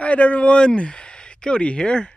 Alright everyone, Cody here.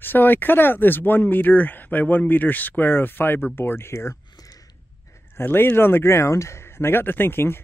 So I cut out this one meter by one meter square of fiberboard here. I laid it on the ground and I got to thinking,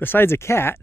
besides a cat,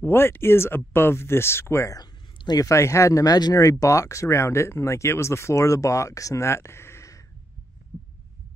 what is above this square? Like if I had an imaginary box around it and like it was the floor of the box and that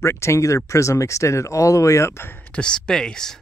rectangular prism extended all the way up to space,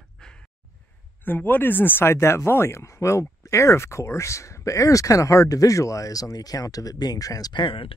then what is inside that volume? Well, air, of course, but air is kind of hard to visualize on the account of it being transparent.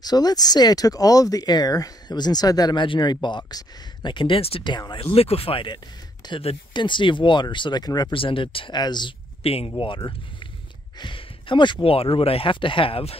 So let's say I took all of the air that was inside that imaginary box and I condensed it down. I liquefied it to the density of water so that I can represent it as being water. How much water would I have to have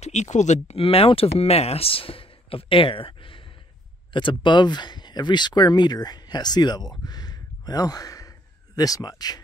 to equal the amount of mass of air that's above every square meter at sea level? Well, this much.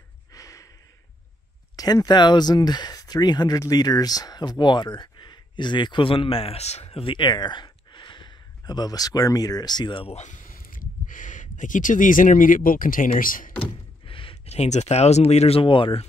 10,300 liters of water is the equivalent mass of the air above a square meter at sea level. Like each of these intermediate bulk containers contains a thousand liters of water.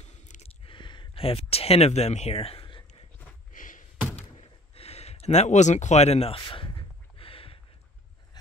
I have 10 of them here. And that wasn't quite enough.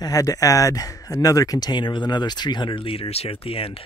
I had to add another container with another 300 liters here at the end.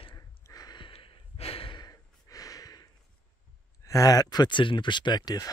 That puts it into perspective.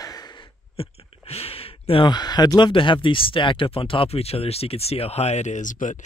now, I'd love to have these stacked up on top of each other so you could see how high it is, but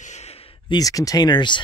these containers,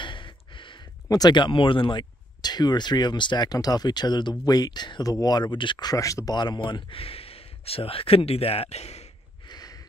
once I got more than like two or three of them stacked on top of each other, the weight of the water would just crush the bottom one. So I couldn't do that.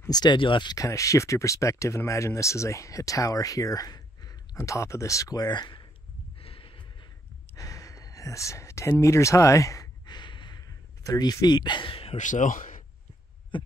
Instead, you'll have to kind of shift your perspective and imagine this is a, a tower here on top of this square. That's 10 meters high. 30 feet or so.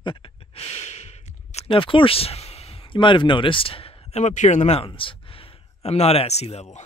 now, of course, you might have noticed I'm up here in the mountains. I'm not at sea level.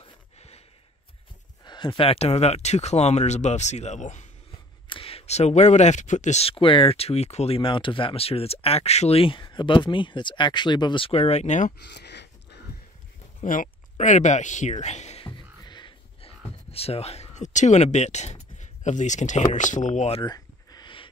In fact, I'm about two kilometers above sea level. So, where would I have to put this square to equal the amount of atmosphere that's actually above me, that's actually above the square right now? Well, right about here. So, two and a bit of these containers full of water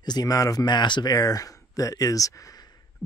is the amount of mass of air that is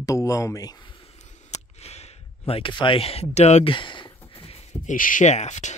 below me. Like if I dug a shaft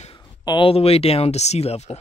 all the way down to sea level,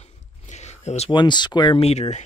that was one square meter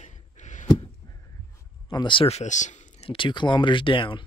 on the surface and two kilometers down.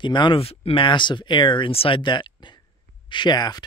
The amount of mass of air inside that shaft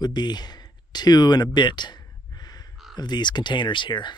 would be two and a bit of these containers here.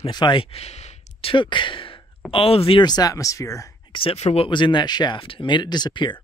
And if I took all of the Earth's atmosphere, except for what was in that shaft, and made it disappear,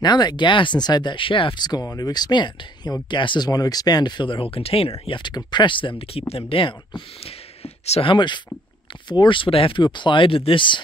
now that gas inside that shaft is going to expand. You know, gases want to expand to fill their whole container. You have to compress them to keep them down. So, how much force would I have to apply to this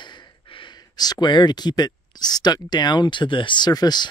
square to keep it stuck down to the surface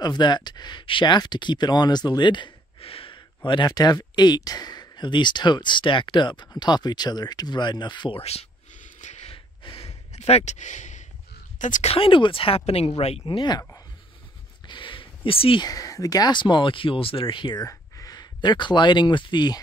of that shaft to keep it on as the lid? Well, I'd have to have eight of these totes stacked up on top of each other to provide enough force. In fact, that's kind of what's happening right now. You see, the gas molecules that are here, they're colliding with the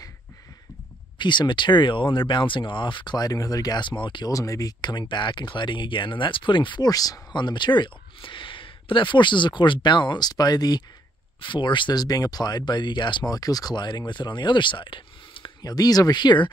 piece of material and they're bouncing off, colliding with other gas molecules and maybe coming back and colliding again, and that's putting force on the material. But that force is, of course, balanced by the force that is being applied by the gas molecules colliding with it on the other side. You know, these over here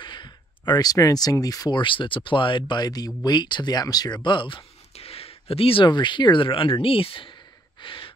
are experiencing the force that's applied by the weight of the atmosphere above. But these over here that are underneath,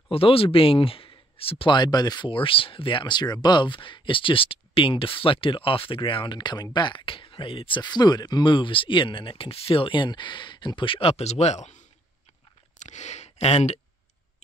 well, those are being supplied by the force of the atmosphere above. It's just being deflected off the ground and coming back, right? It's a fluid. It moves in and it can fill in and push up as well. And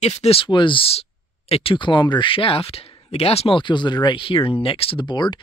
if this was a two kilometer shaft, the gas molecules that are right here next to the board,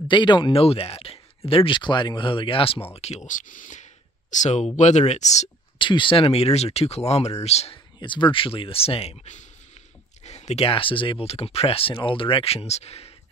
they don't know that. They're just colliding with other gas molecules. So whether it's two centimeters or two kilometers, it's virtually the same. The gas is able to compress in all directions,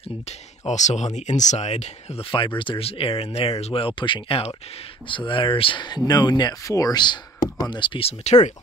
and also on the inside of the fibers, there's air in there as well pushing out. So there's no net force on this piece of material.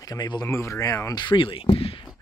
Like I'm able to move it around freely,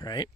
right?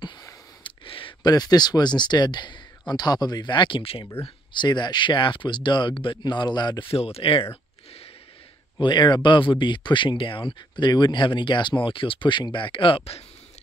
But if this was instead on top of a vacuum chamber, say that shaft was dug but not allowed to fill with air. Well, the air above would be pushing down, but there wouldn't have any gas molecules pushing back up.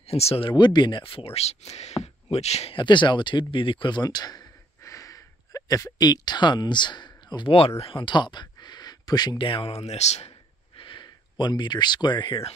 And so there would be a net force, which at this altitude would be the equivalent of eight tons of water on top pushing down on this one meter square here.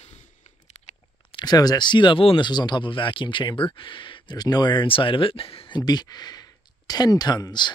If I was at sea level and this was on top of a vacuum chamber, there's no air inside of it, it'd be 10 tons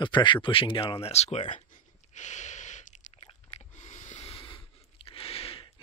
of pressure pushing down on that square.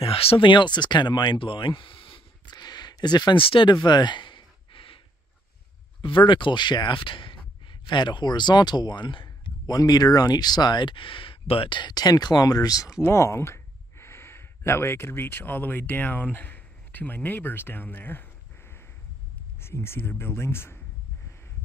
Now, something else that's kind of mind blowing is if instead of a vertical shaft, if I had a horizontal one, one meter on each side, but 10 kilometers long, that way it could reach all the way down to my neighbors down there. So you can see their buildings.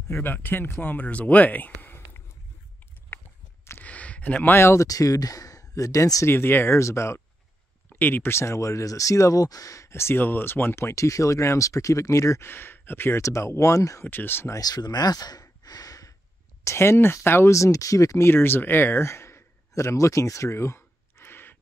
They're about 10 kilometers away. And at my altitude, the density of the air is about 80% of what it is at sea level. At sea level, it's 1.2 kilograms per cubic meter. Up here, it's about one, which is nice for the math. 10,000 cubic meters of air that I'm looking through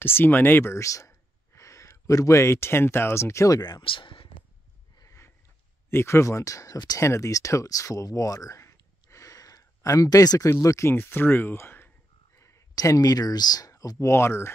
to see my neighbors would weigh 10,000 kilograms, the equivalent of 10 of these totes full of water. I'm basically looking through 10 meters of water,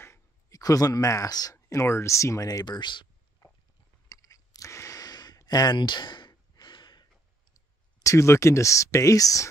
equivalent mass, in order to see my neighbors. And to look into space,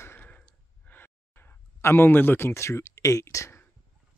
I'm only looking through eight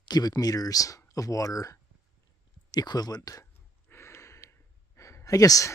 cubic meters of water equivalent. I guess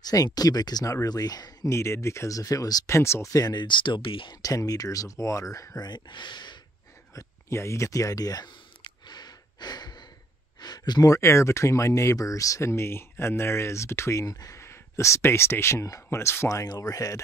saying cubic is not really needed because if it was pencil thin, it'd still be 10 meters of water, right? Yeah, you get the idea. There's more air between my neighbors and me than there is between the space station when it's flying overhead.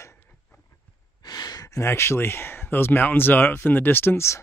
And actually, those mountains are up in the distance.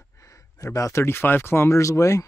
They're about 35 kilometers away.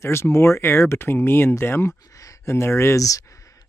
There's more air between me and them than there is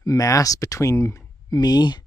mass between me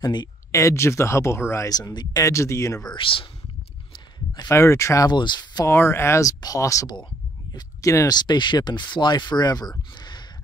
and the edge of the Hubble horizon, the edge of the universe. If I were to travel as far as possible, get in a spaceship and fly forever,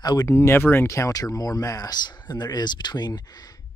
I would never encounter more mass than there is between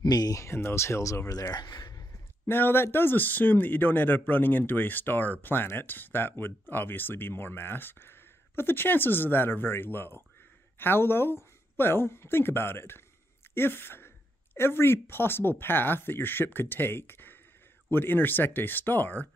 me and those hills over there. Now, that does assume that you don't end up running into a star or planet. That would obviously be more mass. But the chances of that are very low. How low? Well, think about it. If every possible path that your ship could take would intersect a star,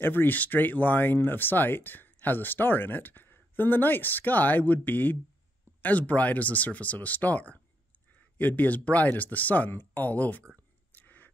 every straight line of sight has a star in it, then the night sky would be as bright as the surface of a star. It would be as bright as the sun all over.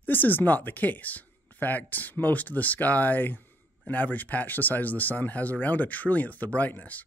This is not the case. In fact, most of the sky, an average patch the size of the sun, has around a trillionth the brightness.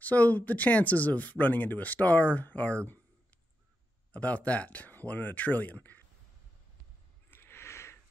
So the chances of running into a star are about that, one in a trillion.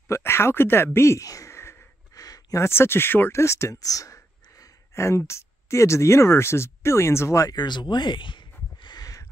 But how could that be? You know, that's such a short distance. And the edge of the universe is billions of light years away.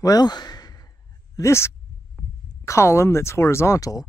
Well, this column that's horizontal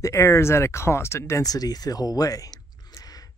the air is at a constant density the whole way.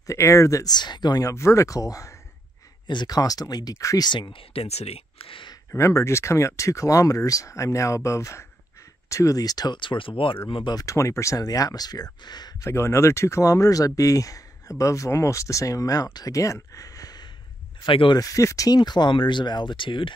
The air that's going up vertical is a constantly decreasing density. Remember, just coming up two kilometers, I'm now above two of these totes worth of water. I'm above 20% of the atmosphere. If I go another two kilometers, I'd be above almost the same amount again. If I go to 15 kilometers of altitude,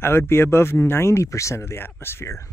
I would be above 90% of the atmosphere.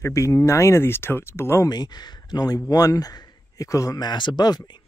There'd be nine of these totes below me, and only one equivalent mass above me.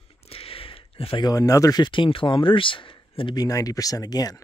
And if I go another 15 kilometers, then it'd be 90% again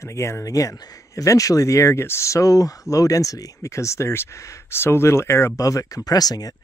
and again and again. Eventually, the air gets so low density because there's so little air above it compressing it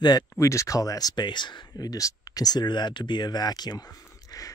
that we just call that space. We just consider that to be a vacuum.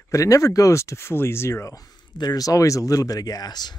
But it never goes to fully zero. There's always a little bit of gas.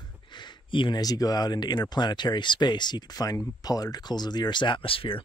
Even as you go out into interplanetary space, you could find particles of the Earth's atmosphere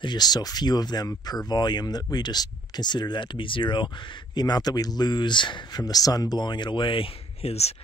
there's just so few of them per volume that we just consider that to be zero. The amount that we lose from the sun blowing it away is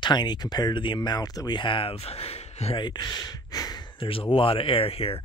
tiny compared to the amount that we have, right? There's a lot of air here.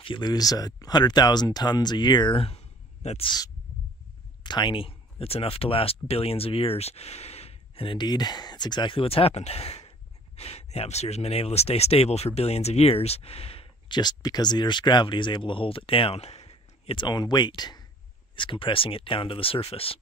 If you lose a 100,000 tons a year, that's tiny. It's enough to last billions of years. And indeed, it's exactly what's happened. The atmosphere has been able to stay stable for billions of years just because the Earth's gravity is able to hold it down. Its own weight is compressing it down to the surface.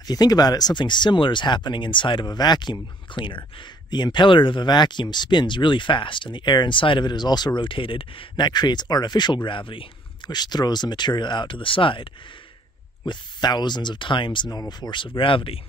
If you think about it, something similar is happening inside of a vacuum cleaner. The impeller of a vacuum spins really fast, and the air inside of it is also rotated, and that creates artificial gravity, which throws the material out to the side with thousands of times the normal force of gravity.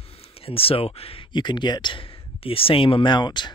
And so you can get the same amount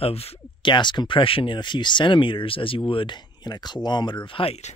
of gas compression in a few centimeters as you would in a kilometer of height.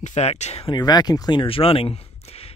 In fact, when your vacuum cleaner is running,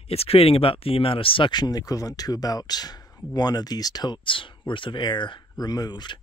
it's creating about the amount of suction equivalent to about one of these totes worth of air removed.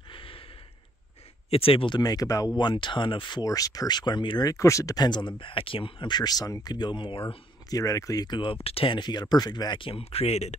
It's able to make about one ton of force per square meter. Of course, it depends on the vacuum. I'm sure sun could go more. Theoretically, you could go up to 10 if you got a perfect vacuum created.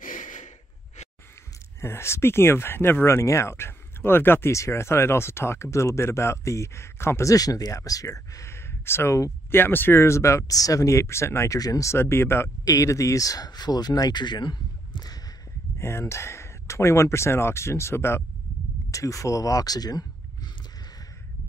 Uh, speaking of never running out, well, I've got these here. I thought I'd also talk a little bit about the composition of the atmosphere. So, the atmosphere is about 78% nitrogen, so that'd be about eight of these full of nitrogen, and 21% oxygen, so about two full of oxygen.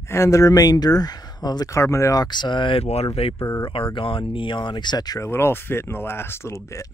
And the remainder of the carbon dioxide, water vapor, argon, neon, etc., would all fit in the last little bit.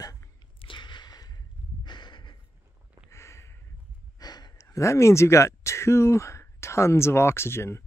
That means you've got two tons of oxygen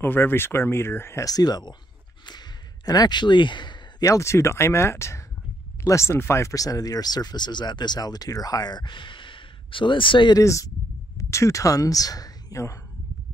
over every square meter at sea level. And actually, the altitude I'm at, less than 5% of the Earth's surface is at this altitude or higher. So let's say it is two tons, you know,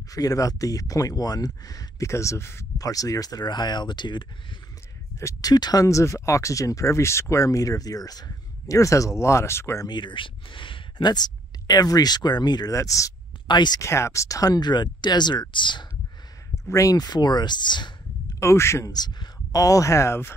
forget about the 0.1 because of parts of the Earth that are high altitude. There's two tons of oxygen per every square meter of the Earth. The Earth has a lot of square meters. And that's every square meter. That's ice caps, tundra, deserts, rainforests, oceans, all have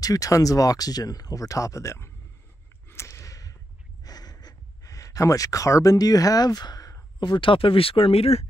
two tons of oxygen over top of them. How much carbon do you have over top every square meter?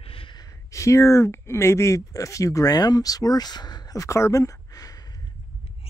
Here, maybe a few grams worth of carbon.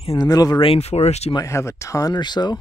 In the middle of a rainforest, you might have a ton or so.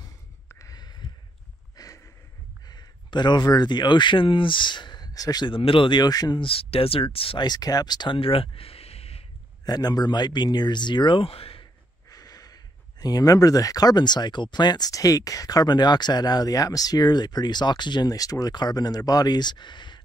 But over the oceans, especially the middle of the oceans, deserts, ice caps, tundra, that number might be near zero. And you remember the carbon cycle. Plants take carbon dioxide out of the atmosphere, they produce oxygen, they store the carbon in their bodies,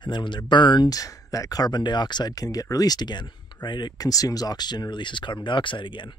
and then when they're burned, that carbon dioxide can get released again, right? It consumes oxygen and releases carbon dioxide again.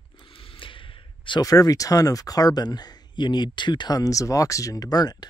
So for every ton of carbon, you need two tons of oxygen to burn it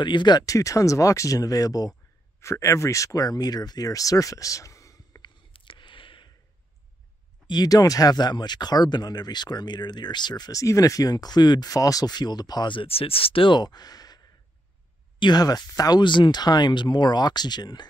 but you've got two tons of oxygen available for every square meter of the Earth's surface. You don't have that much carbon on every square meter of the Earth's surface. Even if you include fossil fuel deposits, it's still, you have a thousand times more oxygen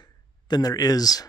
than there is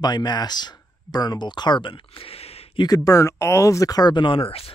by mass burnable carbon. You could burn all of the carbon on Earth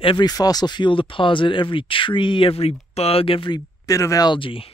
every fossil fuel deposit, every tree, every bug, every bit of algae.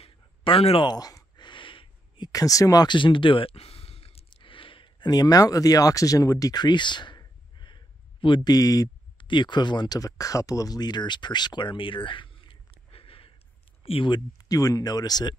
Burn it all. You consume oxygen to do it. And the amount of the oxygen would decrease would be the equivalent of a couple of liters per square meter. You would you wouldn't notice it.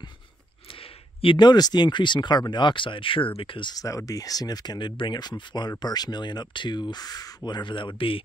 You'd notice the increase in carbon dioxide, sure, because that would be significant. It'd bring it from 400 parts per million up to whatever that would be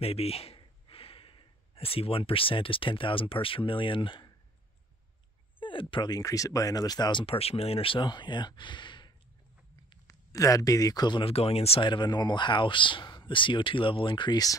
maybe I see 1% is 10,000 parts per million. I'd probably increase it by another 1,000 parts per million or so, yeah. That'd be the equivalent of going inside of a normal house, the CO2 level increase.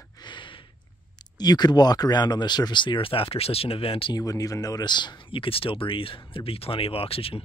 You could walk around on the surface of the earth after such an event and you wouldn't even notice. You could still breathe. There'd be plenty of oxygen.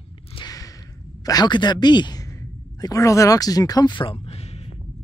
But how could that be? Like, where'd all that oxygen come from?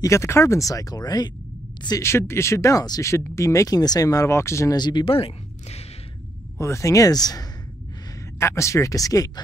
You got the carbon cycle, right? it should it should balance. You should be making the same amount of oxygen as you'd be burning. Well, the thing is, atmospheric escape.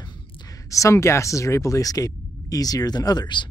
Some gases are able to escape easier than others.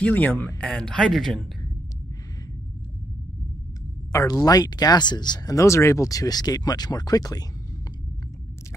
Helium and hydrogen are light gases, and those are able to escape much more quickly.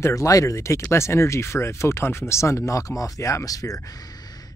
They're lighter, they take less energy for a photon from the sun to knock them off the atmosphere.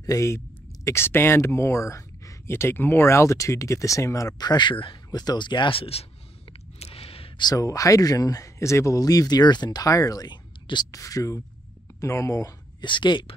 They expand more you take more altitude to get the same amount of pressure with those gases. So hydrogen is able to leave the Earth entirely just through normal escape.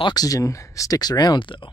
Oxygen sticks around though.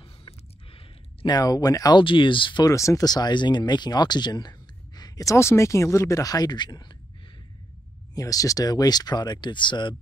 Now, when algae is photosynthesizing and making oxygen, it's also making a little bit of hydrogen. You know, it's just a waste product. It's a,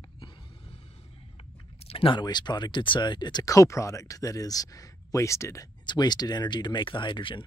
not a waste product. It's a it's a co-product that is wasted. It's wasted energy to make the hydrogen.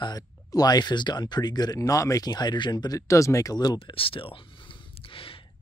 Uh, life has gotten pretty good at not making hydrogen, but it does make a little bit still.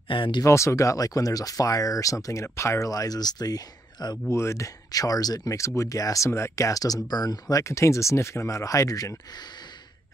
And you've also got like when there's a fire or something and it pyrolyzes the uh, wood, chars it, makes wood gas. Some of that gas doesn't burn. Well, that contains a significant amount of hydrogen.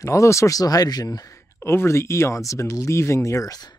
And all those sources of hydrogen over the eons have been leaving the earth,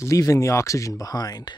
leaving the oxygen behind.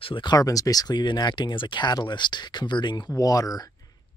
So the carbon's basically been acting as a catalyst, converting water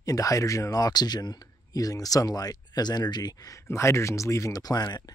into hydrogen and oxygen using the sunlight as energy. And the hydrogen's leaving the planet,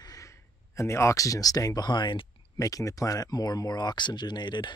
and the oxygen staying behind, making the planet more and more oxygenated.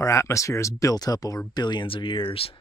Our atmosphere is built up over billions of years.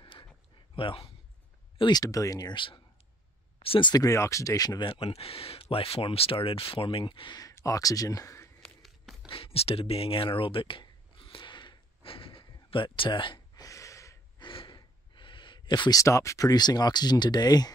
Well, at least a billion years. Since the great oxidation event when life forms started forming oxygen instead of being anaerobic. But uh, if we stopped producing oxygen today,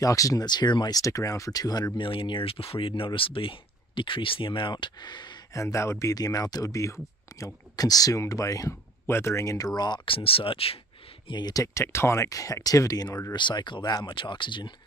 the oxygen that's here might stick around for 200 million years before you'd noticeably decrease the amount and that would be the amount that would be you know consumed by weathering into rocks and such. You know, you take tectonic activity in order to recycle that much oxygen.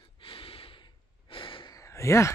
Yeah.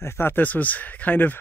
I thought this was kind of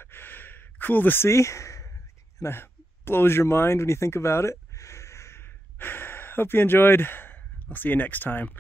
cool to see. And it blows your mind when you think about it. Hope you enjoyed. I'll see you next time.